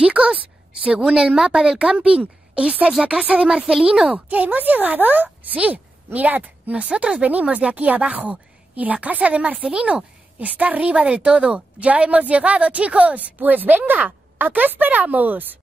Chicos, según el mapa del camping, esta es la casa de Marcelino. ¿Ya hemos llegado? Sí, mirad, nosotros venimos de aquí abajo y la casa de Marcelino está arriba del todo. Ya hemos llegado, chicos. Pues venga, ¿a qué esperamos?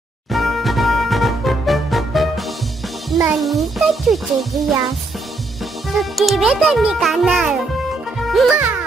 Manita chucherías. Suscríbete a mi canal. ¡Mua!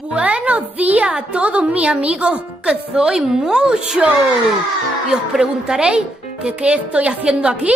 Buenos días a todos mis amigos, que soy mucho. Y os preguntaréis que qué estoy haciendo aquí.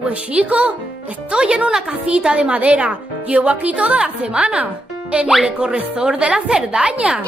Pues chicos, estoy en una casita de madera. Llevo aquí toda la semana. En el ecorresor de la Cerdaña.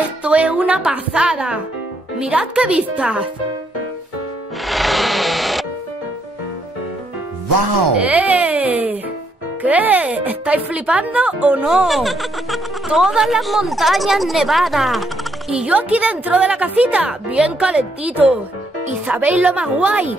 Esto es una pasada. Mirad qué vistas. Wow. ¡Eh! ¿Qué? ¿Estáis flipando o no? Todas las montañas nevadas. Y yo aquí dentro de la casita, bien calentito. ¿Y sabéis lo más guay?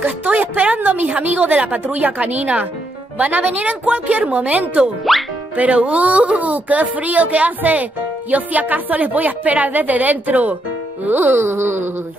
Que estoy esperando a mis amigos de la patrulla canina. Van a venir en cualquier momento. Pero, ¡uh! ¡Qué frío que hace! Yo si acaso les voy a esperar desde dentro. Uy.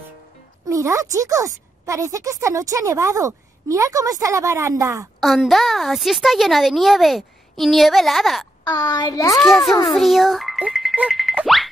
Mirad, chicos. Parece que esta noche ha nevado. Mirad cómo está la baranda. ¡Anda! ¡Si está llena de nieve! Y nieve helada. ¡Hala! Es que hace un frío.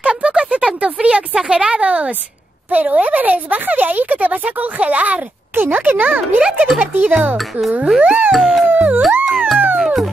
Tampoco hace tanto frío, exagerados. Pero Everest, baja de ahí que te vas a congelar. Que no, que no. Mirad qué divertido. Uh, uh,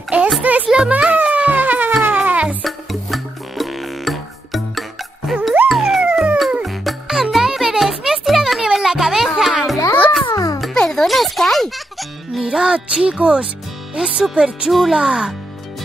esto es lo más. Mirad, chicos, es súper chula.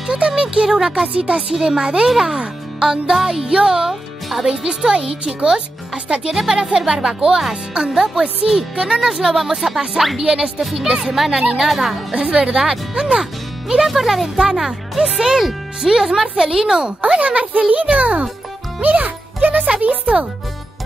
Yo también quiero una casita así de madera. Anda, y yo. ¿Habéis visto ahí, chicos? Hasta tiene para hacer barbacoas. Anda, pues sí, que no nos lo vamos a pasar bien este fin de semana ni nada. Es verdad. Anda, mira por la ventana. Es él. Sí, es Marcelino. Hola, Marcelino. Mira, ya nos ha visto.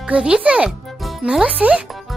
¿Qué dice? No lo sé.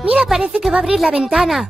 Mira, parece que va a abrir la ventana.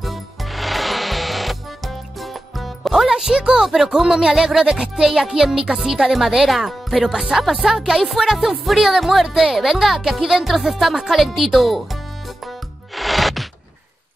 Hola, chico, pero cómo me alegro de que estéis aquí en mi casita de madera. Pero pasa, pasa, que ahí fuera hace un frío de muerte. Venga, que aquí dentro se está más calentito.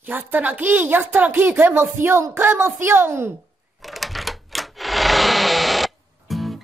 Ya están aquí, ya están aquí. ¡Qué emoción, qué emoción!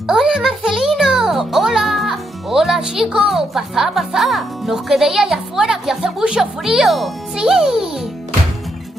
Hola, Marcelino. Hola. Hola, chico. Pasá, pasá. No os quedéis allá afuera, que hace mucho frío. Sí.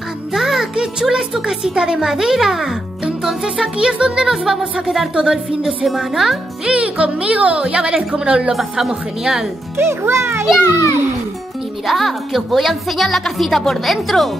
Anda, qué chula es tu casita de madera. Entonces aquí es donde nos vamos a quedar todo el fin de semana. Sí, conmigo. Ya veréis cómo nos lo pasamos genial. ¡Qué guay! Y mirad, que os voy a enseñar la casita por dentro.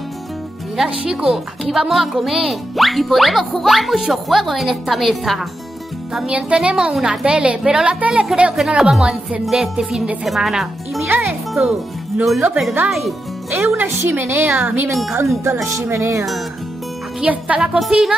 Mira, chico, aquí vamos a comer. Y podemos jugar muchos juegos en esta mesa. También tenemos una tele, pero la tele creo que no la vamos a encender este fin de semana. Y mirad esto, no os lo perdáis. Es una chimenea, a mí me encanta la chimenea. Aquí está la cocina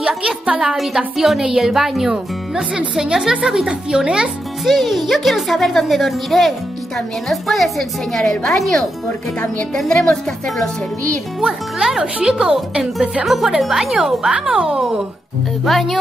y aquí están las habitaciones y el baño. ¿Nos enseñas las habitaciones? Sí, yo quiero saber dónde dormiré. Y también nos puedes enseñar el baño, porque también tendremos que hacerlo servir. Pues claro, chico, empecemos por el baño, vamos. El baño...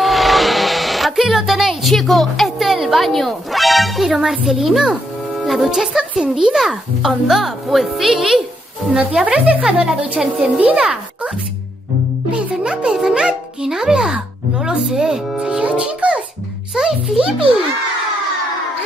Aquí lo tenéis, chicos, este es el baño. Pero Marcelino, la ducha está encendida. Anda, pues sí. ¿No te habrás dejado la ducha encendida? Ups. Perdonad, perdonad. ¿Quién habla? No lo sé. Soy yo, chicos. Soy Flippy.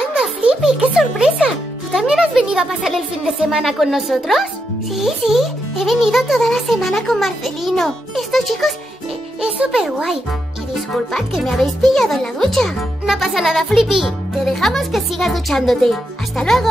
Anda, Flippy, qué sorpresa. ¿Tú también has venido a pasar el fin de semana con nosotros? Sí, sí. He venido toda la semana con Marcelino. Estos chicos eh, es súper guay. Y disculpad que me habéis pillado en la ducha. No pasa nada, Flippy. Te dejamos que sigas duchándote. Hasta luego.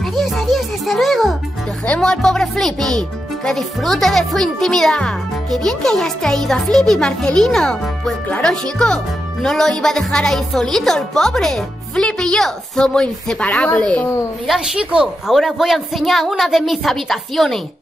Adiós, adiós, hasta luego. Dejemos al pobre Flippy. Que disfrute de su intimidad. Qué bien que hayas traído a Flippy, Marcelino. Pues claro, chico. No lo iba a dejar ahí solito, el pobre. Flippy y yo somos inseparables. Guapo. Mira, chico, ahora os voy a enseñar una de mis habitaciones.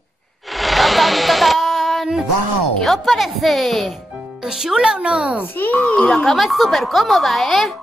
¡Tatán, tatán! Wow. ¿Qué os parece? ¿Es chula o no? Sí. Y la cama es súper cómoda, ¿eh?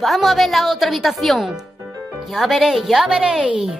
Vamos a ver la otra habitación. Ya veréis, ya veréis.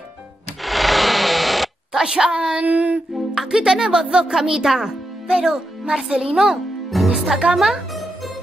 ¡Tachan! Aquí tenemos dos camitas. Pero, Marcelino, en esta cama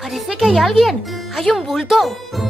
parece que hay alguien. Hay un bulto.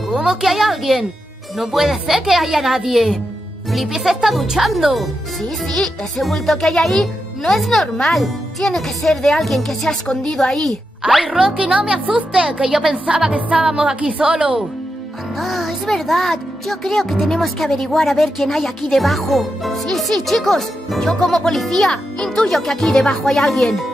¿Cómo que hay alguien? No puede ser que haya nadie. Flippy se está duchando. Sí, sí, ese bulto que hay ahí no es normal. Tiene que ser de alguien que se ha escondido ahí. ¡Ay, Rocky, no me asuste! Que yo pensaba que estábamos aquí solos. Anda, es verdad. Yo creo que tenemos que averiguar a ver quién hay aquí debajo. Sí, sí, chicos. Yo como policía intuyo que aquí debajo hay alguien.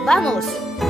Vamos.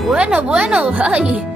Bueno, bueno, ay.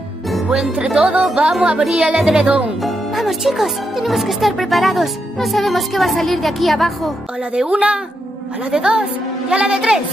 Entre todos vamos a abrir el edredón. Vamos, chicos. Tenemos que estar preparados. No sabemos qué va a salir de aquí abajo. A la de una, a la de dos y a la de tres.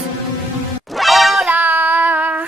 ¡Hola!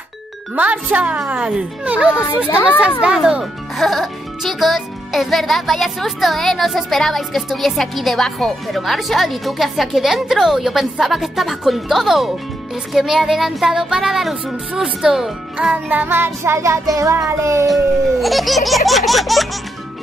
¡Marshall! ¡Menudo susto nos has dado! Chicos, es verdad, vaya susto, ¿eh? No os esperabais que estuviese aquí debajo. Pero Marshall, ¿y tú qué haces aquí dentro? Yo pensaba que estabas con todo. Es que me he adelantado para daros un susto. Anda, Marshall, ya te vale.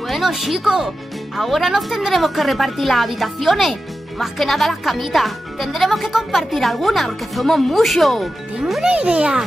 bueno, chicos, ahora nos tendremos que repartir las habitaciones. Más que nada las camitas. Tendremos que compartir alguna porque somos muchos. Tengo una idea.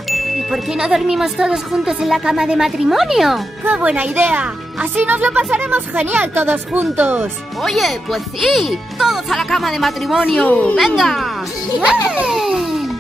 ¿Y por qué no dormimos todos juntos en la cama de matrimonio? ¡Qué buena idea! Así nos lo pasaremos genial todos juntos. Oye, pues sí, todos a la cama de matrimonio. ¡Venga! ¡Bien!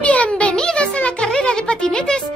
Bienvenidos a la carrera de patinetes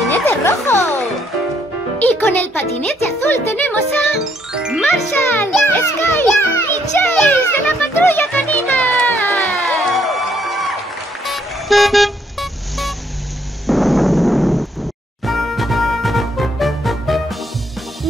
patinete rojo. Y con el patinete azul tenemos a Marshall, Sky y Chase de la patrulla canina.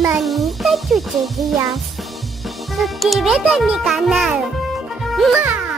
Manita chucherías. Suscríbete a mi canal. ¡Mua!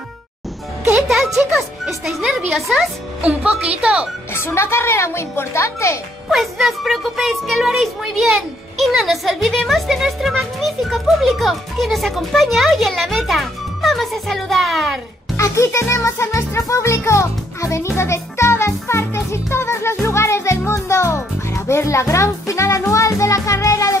¿Qué tal, chicos? ¿Estáis nerviosos? Un poquito. Es una carrera muy importante. Pues no os preocupéis que lo haréis muy bien. Y no nos olvidemos de nuestro magnífico público que nos acompaña hoy en la meta. Vamos a saludar. Aquí tenemos a nuestro público. Ha venido de todas partes y todos los lugares del mundo para ver la gran final anual de la carrera de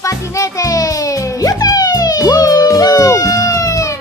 patinete. ¡Yupi!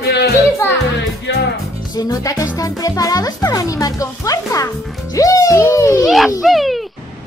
¡Viva! Se nota que están preparados para animar con fuerza. ¡Sí!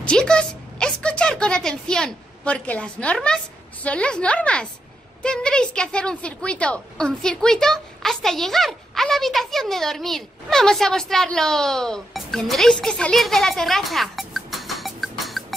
Chicos, escuchar con atención, porque las normas son las normas. Tendréis que hacer un circuito, un circuito hasta llegar a la habitación de dormir. Vamos a mostrarlo. Tendréis que salir de la terraza.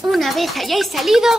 Una vez hayáis salido,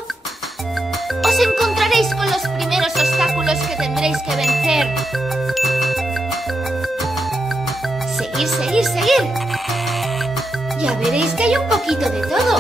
os encontraréis con los primeros obstáculos que tendréis que vencer. Seguir, seguir, seguir. Ya veréis que hay un poquito de todo.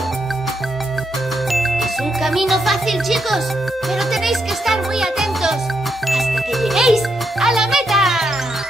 Es un camino fácil, chicos, pero tenéis que estar muy atentos hasta que lleguéis a la meta.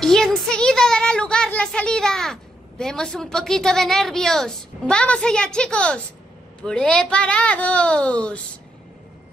Y enseguida dará lugar la salida. Vemos un poquito de nervios. ¡Vamos allá, chicos! ¡Preparados!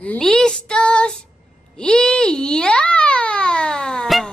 ¿Listos? ¡Y ya!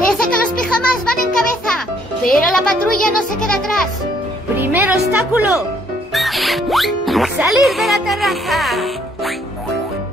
Parece que los pijamas van en cabeza, pero la patrulla no se queda atrás. Primer obstáculo. Salir de la terraza.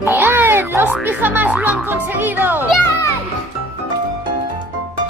Bien, los pijamas lo han conseguido.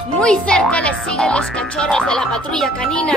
Muy cerca les siguen los cachorros de la patrulla canina.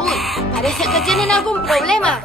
Uy, parece que tienen algún problema.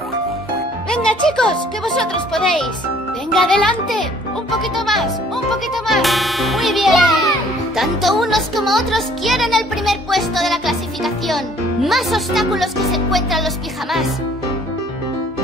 Venga, chicos, que vosotros podéis. Venga, adelante. Un poquito más, un poquito más. Muy bien. Tanto unos como otros quieren el primer puesto de la clasificación. Más obstáculos que se encuentran los pijamas.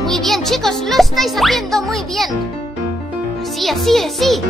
Muy bien, chicos, lo estáis haciendo muy bien. Así, así, así.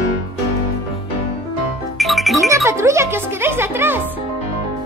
Venga, patrulla, que os quedáis atrás.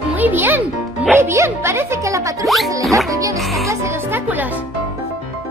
Muy bien, muy bien. Parece que a la patrulla se le da muy bien esta clase de obstáculos.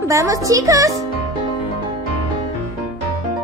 ¡Vamos, chicos!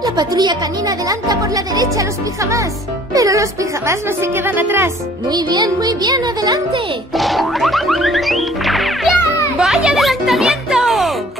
La patrulla canina adelanta por la derecha a los pijamas. Pero los pijamas no se quedan atrás. Muy bien, muy bien, adelante. ¡Vaya adelantamiento!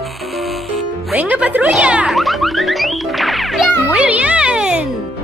¡Venga, patrulla! ¡Muy bien!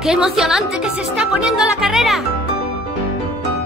¡Qué emocionante que se está poniendo la carrera!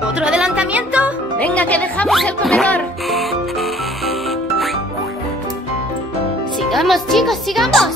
¿Otro adelantamiento? Venga, que dejamos el comedor. Sigamos, chicos, sigamos.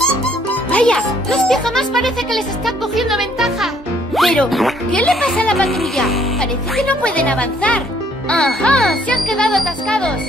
Vaya, los pijamas parece que les están cogiendo ventaja. Pero, ¿qué le pasa a la patrulla? Parece que no pueden avanzar. ¡Ajá! Se han quedado atascados.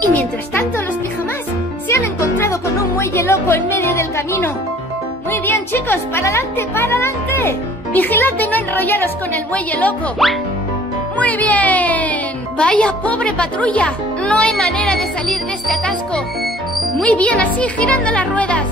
Y mientras tanto, los pijamas se han encontrado con un muelle loco en medio del camino. Muy bien, chicos, para adelante, para adelante. Vigilad de no enrollaros con el muelle loco. Muy bien. Vaya pobre patrulla. No hay manera de salir de este atasco. Muy bien, así, girando las ruedas.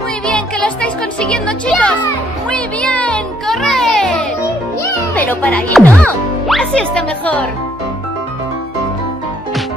Muy bien, que lo estáis consiguiendo, chicos. Muy bien, corred. Pero para ahí no. Así está mejor.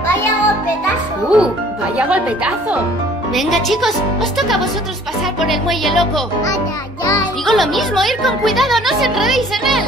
Vaya golpetazo. Uh, vaya golpetazo. Venga, chicos, os toca a vosotros pasar por el muelle loco. Ay, ay, ay. Digo lo mismo, ir con cuidado, no os enredéis en él.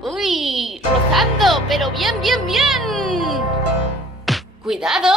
Uy, rozando, pero bien, bien, bien. Cuidado.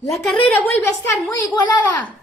La carrera vuelve a estar muy igualada.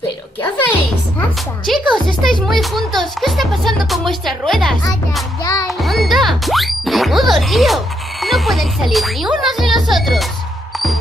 ¿Pero qué hacéis? pasa? Chicos, estáis muy juntos. ¿Qué está pasando con vuestras ruedas? Ay, ay, ay. ¡Anda! ¡Menudo lío! No pueden salir ni unos ni los otros.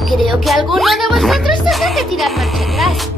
Creo que alguno de vosotros tendrá que tirar marcha atrás.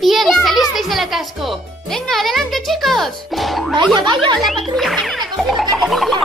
Bien, salisteis del atasco. Venga, adelante, chicos. Vaya, vaya, la patrulla canina ha cogido carrerilla.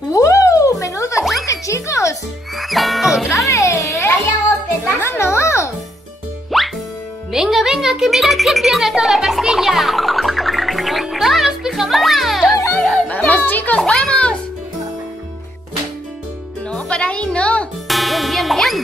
¡Uh! ¡Menudo choque, chicos! ¡Otra vez! Vaya golpetazo. ¡No, no! Venga, venga, que mirad quién viene a toda pastilla. ¡Anda, los pijamas! ¡Vamos, chicos, vamos! No, para ahí no. Bien, bien, bien.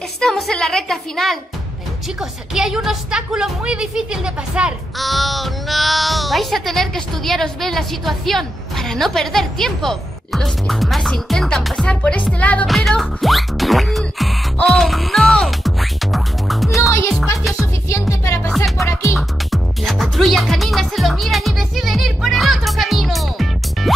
Estamos en la recta final. Pero chicos, aquí hay un obstáculo muy difícil de pasar. ¡Oh, no! Vais a tener que estudiaros bien la situación para no perder tiempo. Los pijamas intentan pasar por este lado, pero... Mm, ¡Oh, no! No hay espacio suficiente para pasar por aquí. La patrulla canina se lo miran y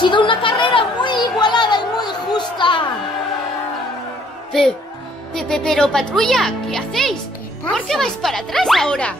sido una carrera muy igualada y muy justa. Pe, pe- pe- pero patrulla, ¿qué hacéis? ¿Por qué vais para atrás ahora?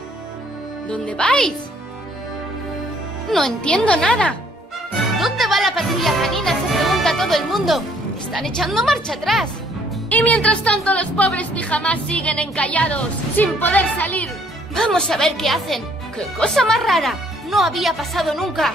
¿Dónde vais? No entiendo nada. ¿Dónde va la patrulla canina? Se pregunta todo el mundo. Están echando marcha atrás. Y mientras tanto los pobres pijamas siguen encallados, sin poder salir. Vamos a ver qué hacen. ¡Qué cosa más rara! No había pasado nunca.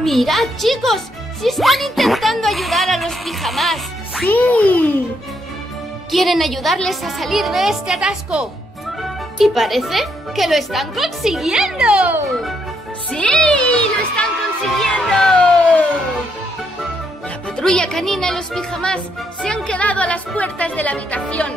Mirad, chicos, si están intentando ayudar a los pijamas. Sí. Quieren ayudarles a salir de este atasco. Y parece que lo están consiguiendo. ¡Sí! ¡Lo están consiguiendo! La patrulla canina y los pijamas se han quedado a las puertas de la habitación.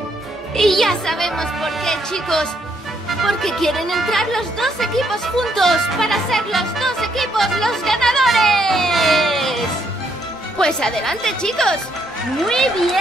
Y ya sabemos por qué, chicos. Porque quieren entrar los dos equipos juntos para ser los Pues adelante, chicos. Muy bien.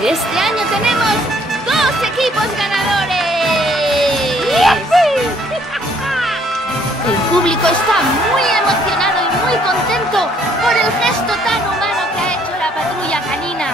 Este año tenemos dos equipos ganadores. El público está muy emocionado y muy contento por el gesto tan humano que ha hecho la patrulla canina.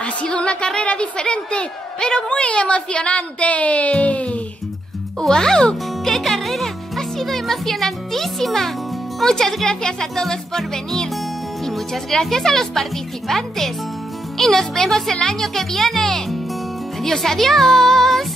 Ha sido una carrera diferente, pero muy emocionante. ¡Wow! ¡Qué carrera! Ha sido emocionantísima. Muchas gracias a todos por venir. Y muchas gracias a los participantes. Y nos vemos el año que viene. Adiós, adiós.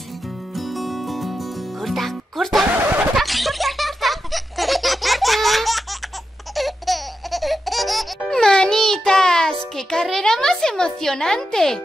Corta, corta, corta, corta. Manitas, qué carrera más emocionante.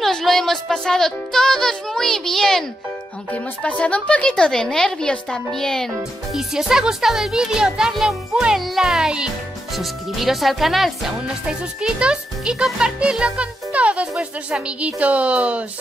Nos lo hemos pasado todos muy bien aunque hemos pasado un poquito de nervios también. Y si os ha gustado el vídeo, darle un buen like, suscribiros al canal si aún no estáis suscritos y compartirlo con todos vuestros amiguitos.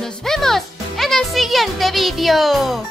¡Nos vemos en el siguiente vídeo!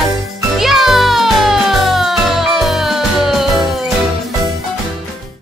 ¡Adiós!